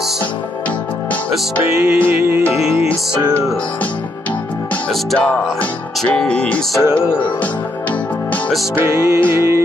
a spacer, a star chaser, a spacer.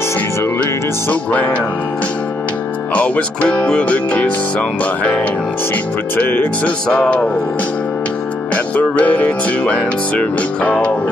She's a lady so grand, always quick with a kiss on the hand. She protects us all at the ready to answer a call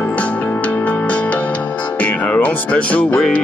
in her own special way.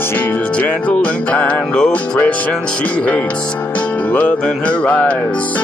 She's gentle and kind, oh, oppression she hates, love in her eyes.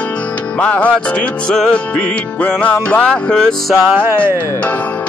My heart skips a beat when I'm by her side.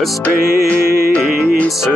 A spacer,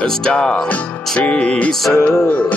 a star chaser,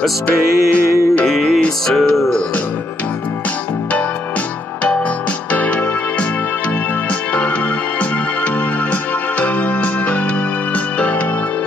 a spacer.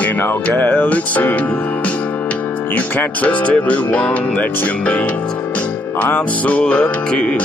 In our galaxy, you can't trust everyone that you meet. I'm so lucky.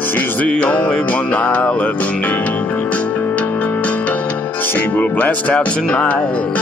She's the only one I'll ever need. Will blast out tonight.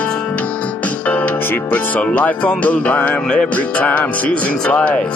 She puts her life on the line every time she's in flight.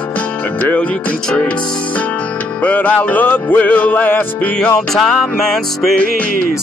A girl you can trace. But our love will last beyond time and space.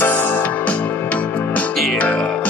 Yeah.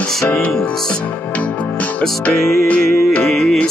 She's a spacer,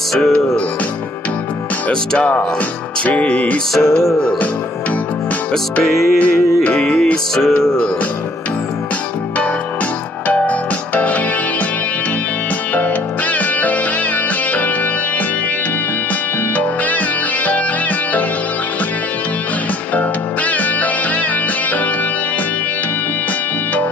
a star chaser, a spacer.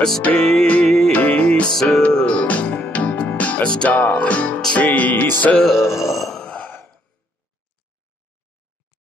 A spacer, a star chaser.